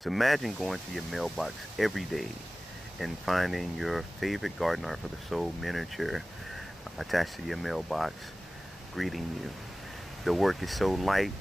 So imagine going to your mailbox every day and finding your favorite garden art for the soul miniature attached to your mailbox greeting you. The work is so light,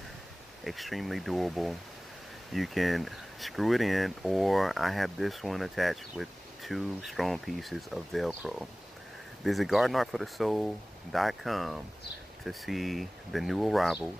extremely durable. You can screw it in or I have this one attached with two strong pieces of Velcro. Visit gardenartforthesoul.com to see the new arrivals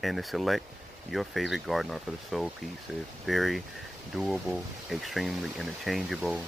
and to select your favorite garden art for the soul piece is very durable, extremely interchangeable,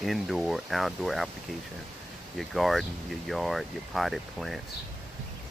indoor, outdoor application. Your garden, your yard, your potted plants.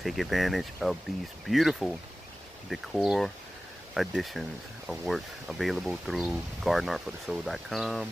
Take advantage of these beautiful decor editions of works available through gardenartforthesoul.com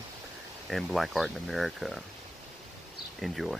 and Black Art in America. Enjoy.